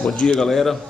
Bom dia galera,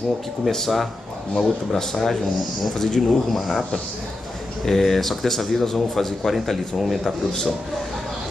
vou aqui começar uma outra braçagem, vamos fazer de novo uma rapa, é, só que dessa vez nós vamos fazer 40 litros, vamos aumentar a produção,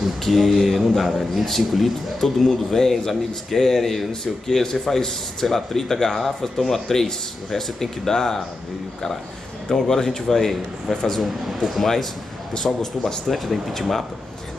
porque não dá, velho, 25 litros, todo mundo vem, os amigos querem, não sei o que, você faz, sei lá, 30 garrafas, toma 3, o resto você tem que dar, e o caralho. Então agora a gente vai, vai fazer um, um pouco mais, o pessoal gostou bastante da Impit Mapa,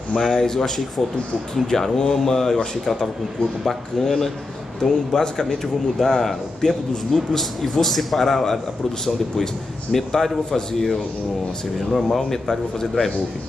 mas eu achei que faltou um pouquinho de aroma, eu achei que ela estava com um corpo bacana, então, basicamente, eu vou mudar o tempo dos lúpulos e vou separar a, a produção depois. Metade eu vou fazer uma cerveja normal, metade eu vou fazer dry hopping.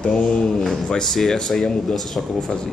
Então, vai ser essa aí a mudança só que eu vou fazer.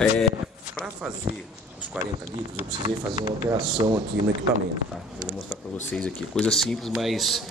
É, Para fazer os 40 litros, eu precisei fazer uma alteração aqui no equipamento, tá? Eu vou mostrar para vocês aqui. Coisa simples, mas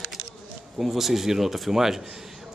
como vocês viram na outra filmagem,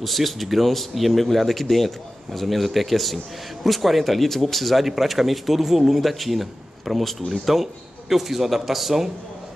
o cesto de grãos ia mergulhado aqui dentro, mais ou menos até aqui assim. Para os 40 litros, eu vou precisar de praticamente todo o volume da tina para mostura. Então eu fiz uma adaptação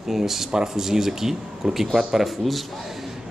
com esses parafusinhos aqui, coloquei quatro parafusos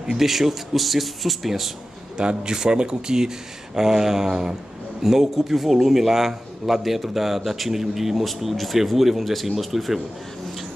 e deixei o cesto suspenso, tá? De forma com que ah, não ocupe o volume lá, lá dentro da, da tina de, de mostura, de fervura, vamos dizer assim, mostura e fervura.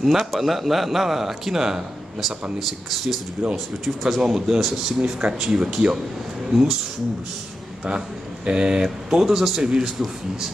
Na, na, na, aqui na, nessa, nesse cesto de grãos, eu tive que fazer uma mudança significativa aqui, ó, nos furos, tá? É, todas as cervejas que eu fiz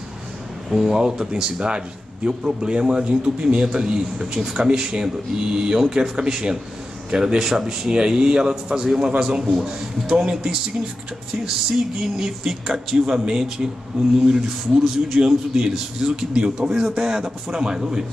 com alta densidade, deu problema de entupimento ali. Eu tinha que ficar mexendo. E eu não quero ficar mexendo. Quero deixar a bichinha aí e ela fazer uma vazão boa. Então aumentei significativamente o número de furos e o diâmetro deles. Fiz o que deu. Talvez até dá para furar mais, vamos ver.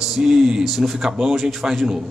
Se, se não ficar bom, a gente faz de novo.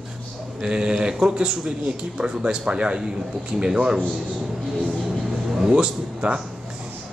É, coloquei chuveirinho aqui para ajudar a espalhar aí um pouquinho melhor o, o, o mosto, tá?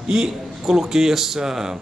E coloquei essa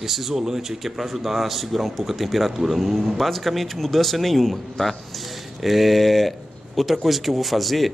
esse isolante aí que é para ajudar a segurar um pouco a temperatura. Basicamente mudança nenhuma, tá? É, outra coisa que eu vou fazer,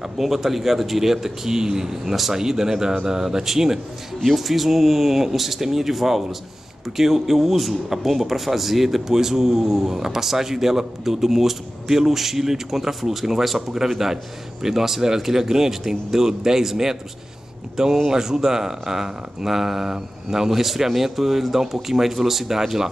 a bomba tá ligada direto aqui na saída né, da, da, da tina e eu fiz um, um sisteminha de válvulas. Porque eu, eu uso a bomba para fazer depois o, a passagem dela do, do mosto pelo chiller de contrafluxo, que não vai só por gravidade. Para ele dar uma acelerada, que ele é grande, tem 10 metros, então ajuda a, na, na, no resfriamento ele dá um pouquinho mais de velocidade lá.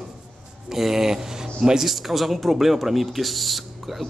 É, mas isso causava um problema para mim, porque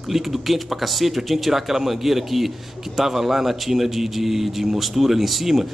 líquido quente pra cacete, eu tinha que tirar aquela mangueira que, que tava lá na tina de, de, de mostura ali em cima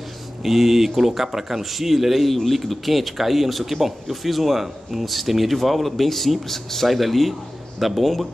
e colocar para cá no chiller, aí o líquido quente caía, não sei o que. Bom, eu fiz uma, um sisteminha de válvula bem simples, sai dali da bomba.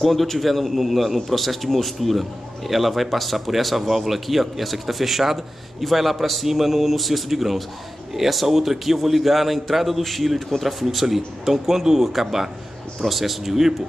Quando eu estiver no, no, no processo de mostura ela vai passar por essa válvula aqui, ó, essa aqui está fechada, e vai lá para cima no, no cesto de grãos. Essa outra aqui eu vou ligar na entrada do chiller de contrafluxo ali. Então quando acabar o processo de Whirlpool,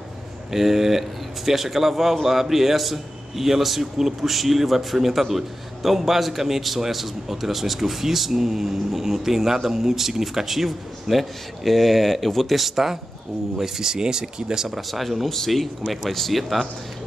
é, fecha aquela válvula, abre essa e ela circula para o chiller e vai para o fermentador. Então basicamente são essas alterações que eu fiz, não, não tem nada muito significativo. Né? É, eu vou testar o, a eficiência aqui dessa abraçagem, eu não sei como é que vai ser, tá?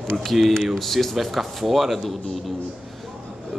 Porque o cesto vai ficar fora do, do, do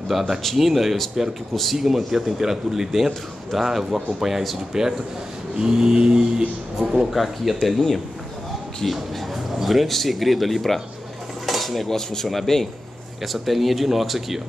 da, da, tina. Eu espero que consiga manter a temperatura ali dentro, tá? Eu vou acompanhar isso de perto e vou colocar aqui a telinha, que o grande segredo ali para esse negócio funcionar bem, essa telinha de inox aqui, ó.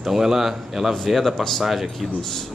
Então ela ela veda a passagem aqui dos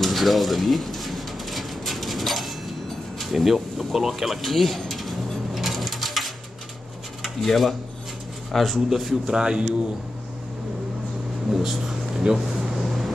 dos grãos ali. Entendeu? Eu coloco ela aqui e ela ajuda a filtrar aí o, o mosto, entendeu?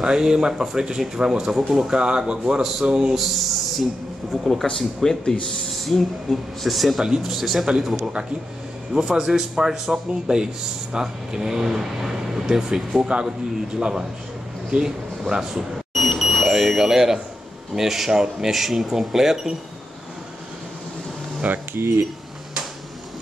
Aí mais pra frente a gente vai mostrar. Vou colocar água agora, são. Vou colocar 55, 60 litros. 60 litros vou colocar aqui. E vou fazer o sparge só com 10, tá? Que nem eu tenho feito. Pouca água de, de lavagem. Ok? abraço. Aí galera, mexinho completo. Aqui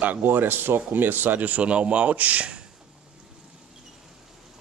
Agora é só começar a adicionar o malte.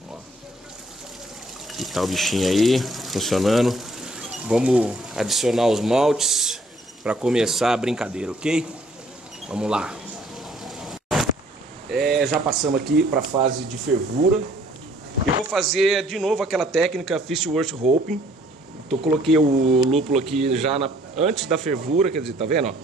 Ó. E tá o bichinho aí, funcionando. Vamos adicionar os maltes para começar a brincadeira, ok? Vamos lá. É, já passamos aqui para a fase de fervura. Eu vou fazer de novo aquela técnica Fistworth Hoping. Então coloquei o lúpulo aqui já na, antes da fervura, quer dizer, tá vendo? Ó?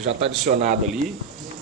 Já está adicionado ali.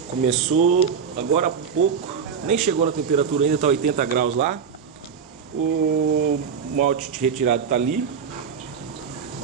Começou agora há pouco, nem chegou na temperatura ainda, está 80 graus lá. O malte retirado está ali.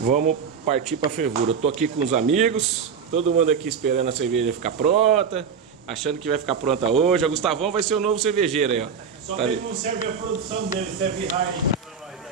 Vamos partir para a fervura. Estou aqui com os amigos, Todo mundo aqui esperando a cerveja ficar pronta, achando que vai ficar pronta hoje. O Gustavão vai ser o novo cervejeiro aí, ó. Só tá que ele não serve a produção dele, serve Heineken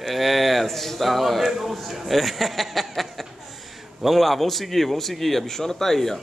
É, tá. É. vamos lá, vamos seguir, vamos seguir. A bichona tá aí, ó.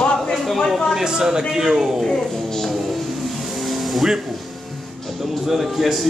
Nós estamos começando aqui o, o, o. Nós estamos usando aqui esse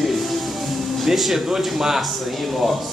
mexedor de massa em inox.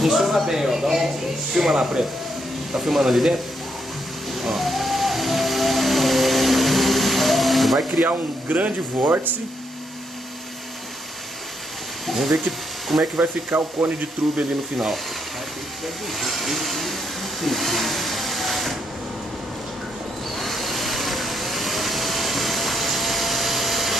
Funciona bem, ó. Dá um... Filma lá, preto. Tá filmando ali dentro? Ó. Vai criar um grande vórtice. Vamos ver que, como é que vai ficar o cone de trube ali no final.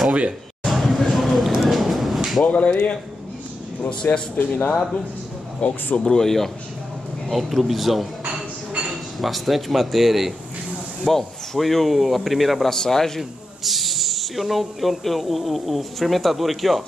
Vamos ver. Bom, galerinha, processo terminado. Olha o que sobrou aí, ó. Olha o trubizão. Bastante matéria aí. Bom, foi o, a primeira abraçagem. Eu não, eu, eu, o, o, fermentador aqui, ó.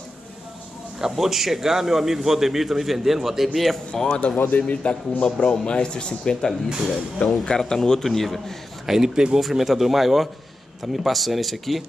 Acabou de chegar, meu amigo Valdemir tá me vendendo. Valdemir é foda, Valdemir tá com uma Braumaster 50 litros, velho. Então o cara tá no outro nível. Aí ele pegou um fermentador maior, tá me passando esse aqui.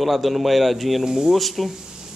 Tô lá dando uma iradinha no mosto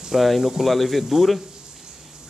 para inocular levedura.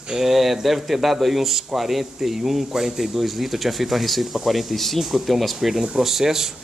É, deve ter dado aí uns 41, 42 litros. Eu tinha feito uma receita para 45, eu tenho umas perdas no processo.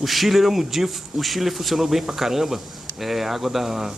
O chiller eu mudi, o chiller funcionou bem pra caramba. É, a água da,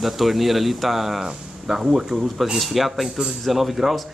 da torneira ali tá da rua que eu uso para resfriar tá em torno de 19 graus.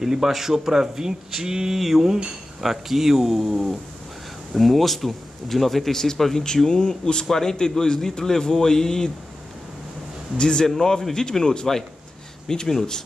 Ele baixou para 21 aqui o o mosto de 96 para 21, os 42 litros levou aí 19, 20 minutos, vai. 20 minutos.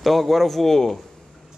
Então agora eu vou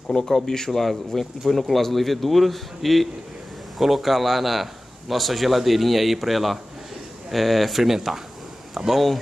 colocar o bicho lá, vou inocular as leveduras e colocar lá na nossa geladeirinha aí para ela é, fermentar. Tá bom?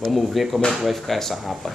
Vamos ver como é que vai ficar essa rapa.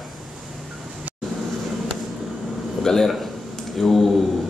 Galera, eu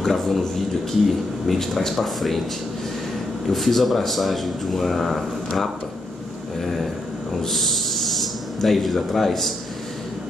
tô gravando o vídeo aqui meio de trás para frente. Eu fiz a abraçagem de uma rapa é, uns 10 dias atrás.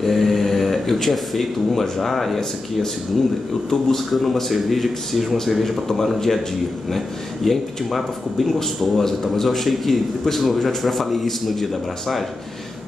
É, eu tinha feito uma já e essa aqui é a segunda. Eu estou buscando uma cerveja que seja uma cerveja para tomar no dia a dia, né? E a Impitimapa ficou bem gostosa, tá? mas eu achei que depois eu já, já falei isso no dia da abraçagem,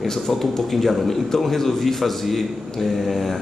só faltou um pouquinho de aroma. Então eu resolvi fazer é,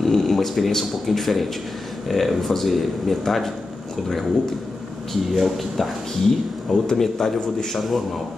uma experiência um pouquinho diferente. É, eu vou fazer metade com dry hope, que é o que está aqui, a outra metade eu vou deixar normal.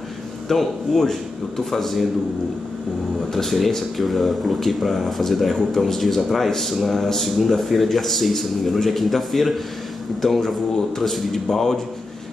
Então, hoje eu estou fazendo o, a transferência, porque eu já coloquei para fazer dry hope há uns dias atrás, na segunda-feira, dia 6, se não me engano. Hoje é quinta-feira, então já vou transferir de balde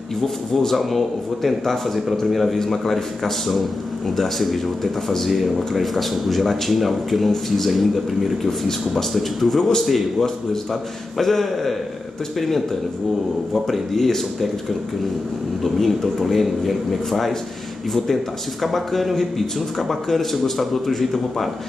e vou, vou usar uma, vou tentar fazer pela primeira vez uma clarificação da cerveja. Vou tentar fazer uma clarificação com gelatina, algo que eu não fiz ainda. Primeiro que eu fiz com bastante turvo. Eu gostei, eu gosto do resultado, mas é, estou experimentando. Vou, vou aprender, são técnicas que eu, não, não, domino, então estou lendo, vendo como é que faz e vou tentar. Se ficar bacana, eu repito. Se não ficar bacana, se eu gostar do outro jeito, eu vou parar.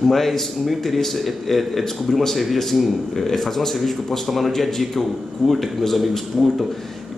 Mas o meu interesse é, é, é descobrir uma cerveja assim, é fazer uma cerveja que eu possa tomar no dia a dia, que eu curta, que meus amigos curtam.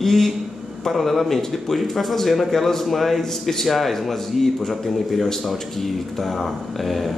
E paralelamente. Depois a gente vai fazendo aquelas mais especiais, umas IPA, já tem uma Imperial Stout que está é,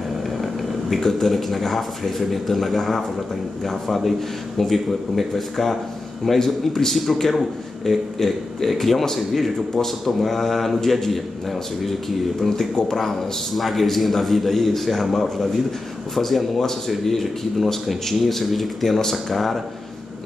decantando aqui na garrafa, fermentando na garrafa, já está engarrafada aí, vamos ver como é que vai ficar. Mas eu, em princípio eu quero é, é, é, criar uma cerveja que eu possa tomar no dia a dia, né? Uma cerveja que para não ter que comprar umas lagerzinhas da vida aí, Serra da vida, vou fazer a nossa cerveja aqui do nosso cantinho, cerveja que tem a nossa cara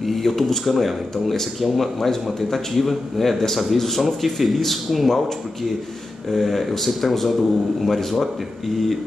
e eu estou buscando ela. Então essa aqui é uma, mais uma tentativa, né? Dessa vez eu só não fiquei feliz com o malte porque é, eu sempre estou usando o, o e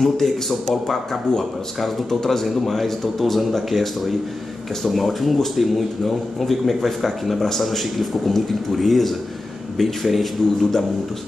não tem aqui em São Paulo, acabou, rapaz. Os caras não estão trazendo mais, então estou usando da Castle aí, Castle Malte. Não gostei muito não. Vamos ver como é que vai ficar aqui. Na abraçagem achei que ele ficou com muita impureza, bem diferente do, do da Muntos.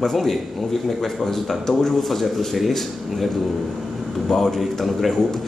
Mas vamos ver, vamos ver como é que vai ficar o resultado. Então hoje eu vou fazer a transferência né, do, do balde aí que está no dry hope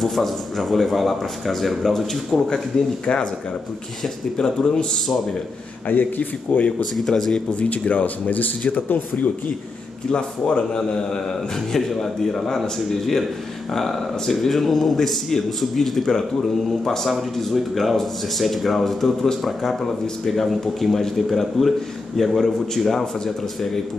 vou fazer, já vou levar lá para ficar zero graus. Eu tive que colocar aqui dentro de casa, cara, porque a temperatura não sobe, velho. Aí aqui ficou aí, eu consegui trazer por 20 graus, mas esse dia tá tão frio aqui que lá fora, na, na, na minha geladeira, lá na cervejeira, a, a cerveja não, não, descia, não subia de temperatura, não, não, passava de 18 graus, 17 graus. Então eu trouxe para cá para ver se pegava um pouquinho mais de temperatura e agora eu vou tirar, vou fazer a transferência aí pro,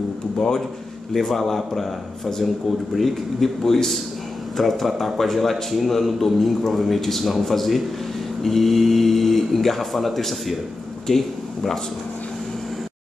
pro balde, levar lá para fazer um cold break e depois tra tratar com a gelatina no domingo, provavelmente isso nós vamos fazer, e engarrafar na terça-feira, ok? Um abraço.